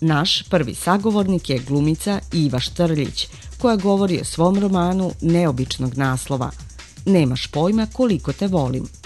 Naš prvi sagovornik je glumica Iva Štrljić, koja govori o svom romanu neobičnog naslova Nemaš pojma koliko te volim.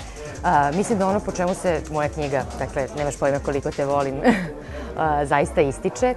A, mislim da ono po čemu se moja knjiga, dakle, nemaš pojma koliko te volim, zaista ističe.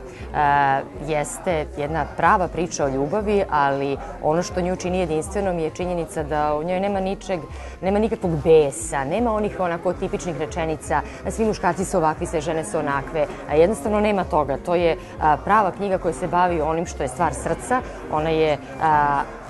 Jeste jedna prava priča o ljubavi, ali ono što nju čini jedinstvenom je činjenica da u njoj nema ničeg, nema nikakvog besa, nema onih onako tipičnih rečenica, svi muškarci su ovakvi, sve žene su onakve. Jednostavno nema toga. To je prava knjiga koja se bavi onim što je stvar srca. Ona je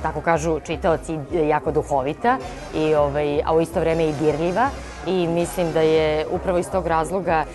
tako kažu čitaoci, jako duhovita, i, ovaj, a u isto vreme i dirljiva i mislim da je upravo iz tog razloga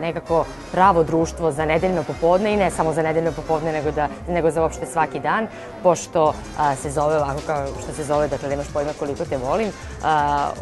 nekako pravo društvo za nedeljno popodne i ne samo za nedeljno popodne nego, da, nego za uopšte svaki dan, pošto se zove ovako kao što se zove, dakle nemaš pojma koliko te volim,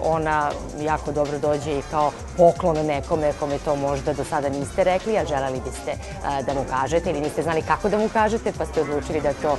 ona jako dobro dođe i kao poklon nekome kome to možda do sada niste rekli, a želeli biste da mu kažete ili niste znali kako da mu kažete, pa ste odlučili da to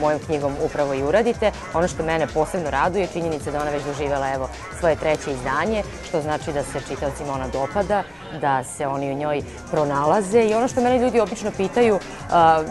mojom knjigom upravo i uradite. Ono što mene posebno raduje je činjenica da ona već doživela evo svoje treće izdanje, što znači da se čitavcima ona dopada, da se oni u njoj pronalaze i ono što mene ljudi obično pitaju a,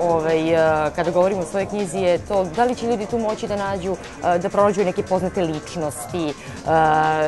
ovaj, a, kada govorimo o svojoj knjizi je to da li će ljudi tu moći da nađu, a, da pronađu neke poznate ličnosti,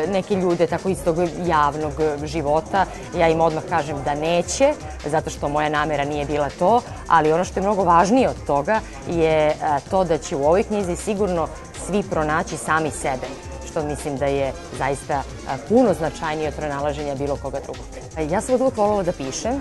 neke ljude tako iz tog javnog života. Ja im odmah kažem da neće, zato što moja namera nije bila to, ali ono što je mnogo važnije od toga je to da će u ovoj knjizi sigurno svi pronaći sami sebe što mislim da je zaista puno značajnije od pronalaženja bilo koga drugog. Ja sam od uvek volila da pišem,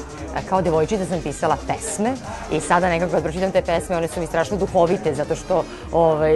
kao devojčica sam pisala pesme i sada nekako kad pročitam te pesme, one su mi strašno duhovite zato što ovaj,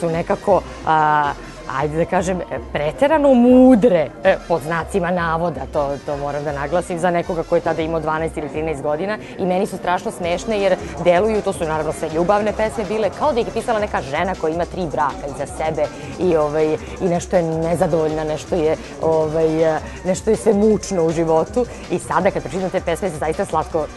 su nekako a, ajde da kažem, preterano mudre, e, pod znacima navoda, to, to moram da naglasim, za nekoga ko je tada imao 12 ili 13 godina i meni su strašno smešne jer deluju, to su naravno sve ljubavne pesme bile, kao da ih je pisala neka žena koja ima tri braka iza sebe i, ovaj, i nešto je nezadovoljna, nešto je, ovaj, nešto je sve mučno u životu i sada kad pročitam te pesme se zaista slatko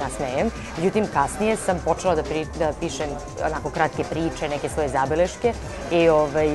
nasmejem. Međutim, kasnije sam počela da, pri, da pišem onako kratke priče, neke svoje zabeleške i ovaj,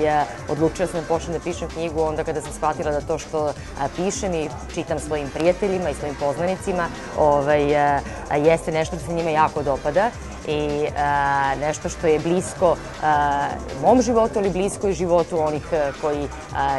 odlučila sam sam počnem da pišem knjigu onda kada sam shvatila da to što a, pišem i čitam svojim prijateljima i svojim poznanicima ovaj, a, jeste nešto da se njima jako dopada i a, nešto što je blisko a, mom životu ili blisko i životu onih a, koji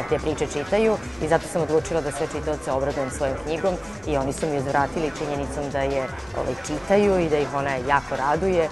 te priče čitaju i zato sam odlučila da sve čitaoce obradujem svojom knjigom i oni su mi uzvratili činjenicom da je ovaj, čitaju i da ih ona jako raduje.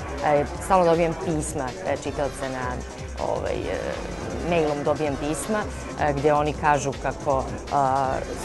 Stalno dobijem pisma čitaoce na ovaj, mailom dobijem pisma e, gde oni kažu kako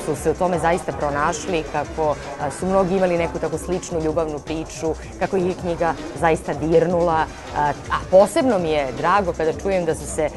su se u tome zaista pronašli, kako su mnogi imali neku tako sličnu ljubavnu priču, kako ih knjiga zaista dirnula, a posebno mi je drago kada čujem da su se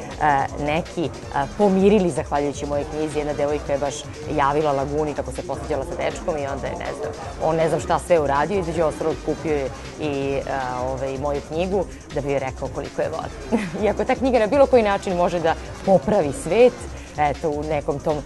neki pomirili zahvaljujući moje knjizi. Jedna devojka je baš javila Laguni kako se posveđala sa dečkom i onda je, ne znam, on ne znam šta sve uradio, između ostalog kupio je i ovaj, moju knjigu da bi joj rekao koliko je vodi. Iako ta knjiga na bilo koji način može da popravi svet, eto, u nekom tom, e,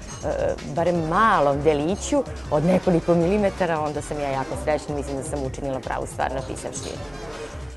barem malom deliću od nekoliko milimetara, onda sam ja jako srećna, mislim da sam učinila pravu stvar napisavši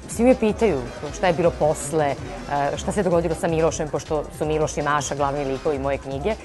Svi me pitaju šta je bilo posle, e, šta se dogodilo sa Milošem, pošto su Miloš i Maša glavni likovi moje knjige. E,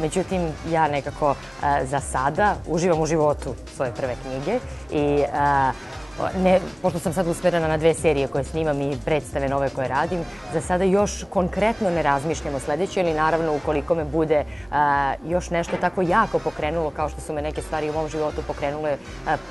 međutim, ja nekako e, za sada uživam u životu svoje prve knjige i ne, pošto sam sad usmerena na dve serije koje snimam i predstave nove koje radim, za sada još konkretno ne razmišljam o sledećoj, ali naravno ukoliko me bude a, još nešto tako jako pokrenulo, kao što su me neke stvari u mom životu pokrenule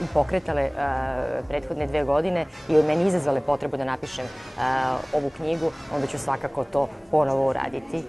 i pokretale a, prethodne dve godine i od meni izazvale potrebu da napišem a, ovu knjigu, onda ću svakako to ponovo uraditi.